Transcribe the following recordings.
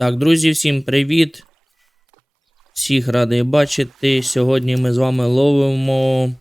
Так, друзі, всім привіт. Всіх радий бачити. Сьогодні ми з вами ловимо.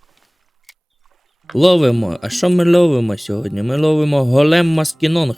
Ловимо. А що ми ловимо сьогодні? Ми ловимо голем маскінонг.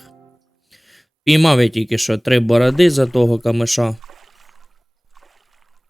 Піймав я тільки що три бороди за того камиша.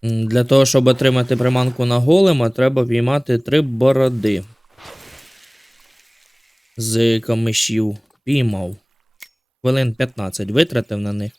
Для того, щоб отримати приманку на голема, треба піймати три бороди. З камишів. Піймав. Хвилин 15 витратив на них.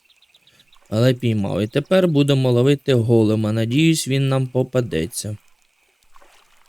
Але піймав. І тепер будемо ловити голема. Надіюсь, він нам попадеться.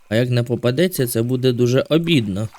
А як не попадеться, це буде дуже обідно.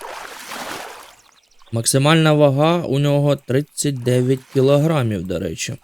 Максимальна вага у нього 39 кілограмів, до речі.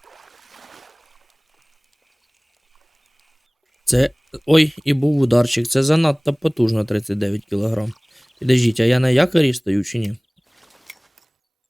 Це. Ой, і був ударчик. Це занадто потужно 39 кілограм. Підождіть, а я на якорі стою чи ні?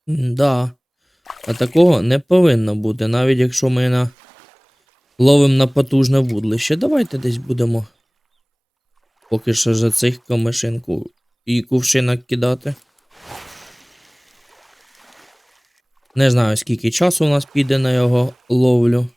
М, Да. А такого не повинно бути, навіть якщо ми на... ловимо на потужне вудлище. Давайте десь будемо поки що за цих камешинку і кувшинок кидати. Не знаю, скільки часу у нас піде на його ловлю.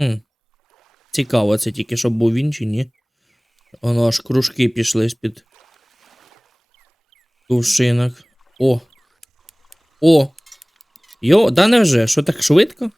Хм. Цікаво, це тільки щоб був він чи ні. Воно аж кружки пішли з-під кувшинок. О! О! Йо, да невже? Що так швидко?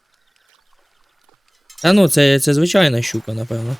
Та ну, це, це звичайна щука, напевно.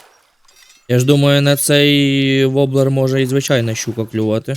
Я ж думаю, на цей воблер може і звичайна щука клювати.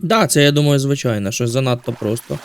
Да, це я думаю, звичайно, щось занадто просто.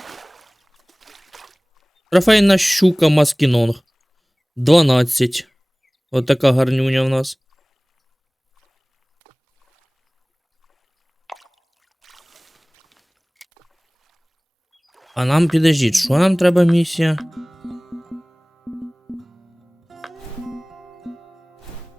Трофейна щука маскінонг. 12. Отака гарнюня в нас. А нам підождіть, що нам треба місія?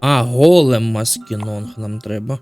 А, голем маскінонг нам треба.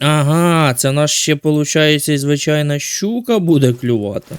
Ага, це в нас ще, виходить, звичайна щука буде клювати.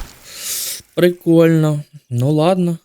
Прикольно. Ну ладно.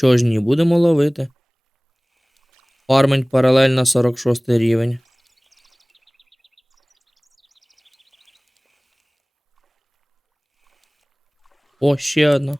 Чого ж ні, будемо ловити. Фармить паралельно 46 рівень. О, ще одна.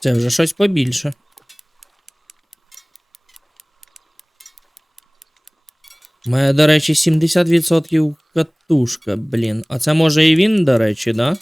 Це вже щось побільше. У мене, до речі, 70% катушка, блін. А це може і він, до речі, да?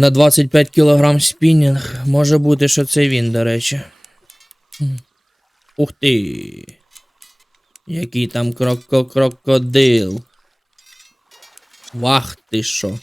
На 25 кг спінінг. Може бути, що це він, до речі. Ух ти. Який там кроко крокодил. Вах ти що.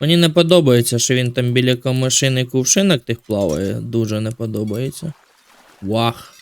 Мені не подобається, що він там біля камашин і кувшинок тих плаває. Дуже не подобається. Вах.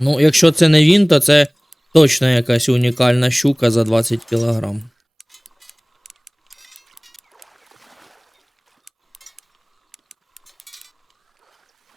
Ну, якщо це не він, то це точно якась унікальна щука за 20 кілограм.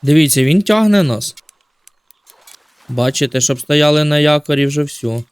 Дивіться, він тягне нас. Бачите, щоб стояли на якорі вже все.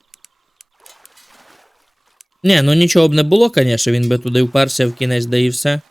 Ні, ну нічого б не було, звісно, він би туди вперся в кінець, де і все.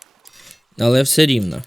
Але все рівно.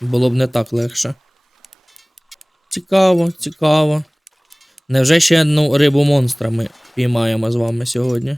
Було б не так легше. Цікаво, цікаво. Невже ще одну рибу монстра ми піймаємо з вами сьогодні?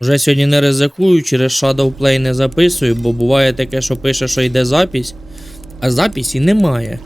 Вже сьогодні не ризикую, через Shadowplay не записую, бо буває таке, що пише, що йде запись, а записі немає.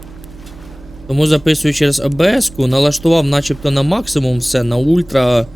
Тому записую через OBS, налаштував начебто на максимум все, на ультра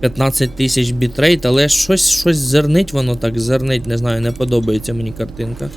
15 тисяч бітрейт, але щось щось зернить воно так, зернить, не знаю, не подобається мені картинка.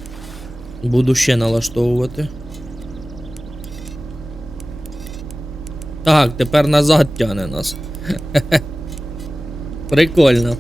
Буду ще налаштовувати. Так, тепер назад тяне нас. Прикольно.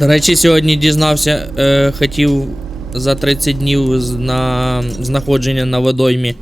До речі, сьогодні дізнався, е, хотів за 30 днів на знаходження на водоймі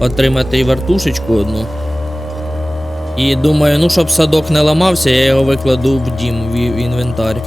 отримати і вертушечку одну. І думаю, ну щоб садок не ламався, я його викладу в дім в, інвентар.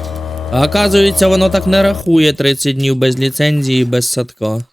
А оказується, воно так не рахує 30 днів без ліцензії, без садка.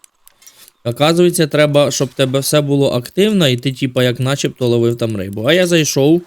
Оказується, треба, щоб тебе все було активно, і ти, типа, як начебто ловив там рибу. А я зайшов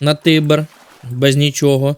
на Тибр без нічого.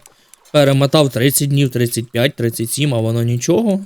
Перемотав 30 днів, 35, 37, а воно нічого.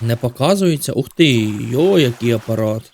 Не показується? Ух ти, йо, який апарат.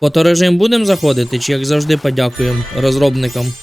Фоторежим будемо заходити, чи як завжди подякуємо розробникам.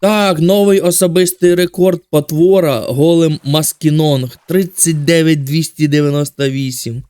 Так, новий особистий рекорд потвора голем Маскінонг 39298.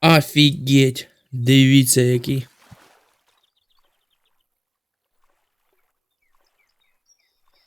Офігеть. Дивіться який.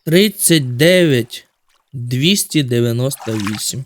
Тридцять дев'ять двісті дев'яносто вісім.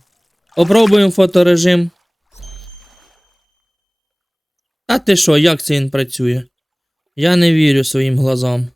Попробуємо фоторежим. Та ти що, як це він працює? Я не вірю своїм глазам.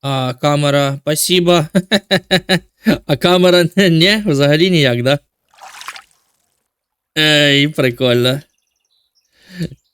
А камера, спасибо. А камера не, взагалі ніяк, да? Ей, прикольно.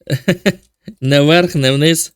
Не вверх, не вниз,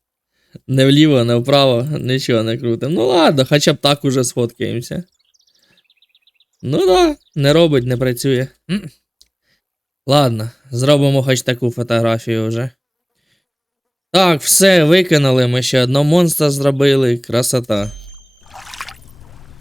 не вліво, не вправо, нічого не крутим. Ну ладно, хоча б так уже сфоткаємося. Ну да, не робить, не працює. Ладно, зробимо хоч таку фотографію вже. Так, все, виконали. Ми ще одного монстра зробили. Красота.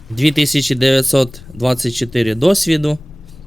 2924 досвіду.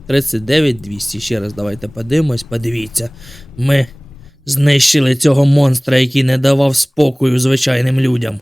39200. Ще раз давайте подивимось. Подивіться. Ми знищили цього монстра, який не давав спокою звичайним людям.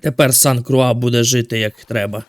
Тепер Сан Круа буде жити як треба.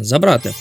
Забрати.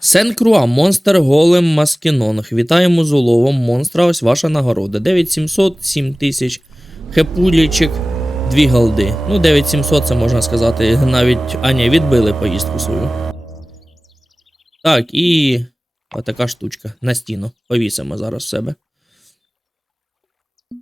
Сен Круа, монстр голем Маскінонг. Вітаємо з уловом монстра. Ось ваша нагорода. 9700, 7000 хепулічик, 2 голди. Ну, 9700 це можна сказати. Навіть. А ні, відбили поїздку свою. Так, і. Отака штучка. На стіну. Повісимо зараз в себе.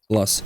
Клас.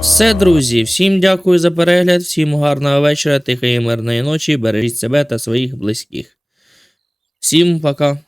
Все, друзі, всім дякую за перегляд, всім гарного вечора, тихої мирної ночі. Бережіть себе та своїх близьких. Всім пока.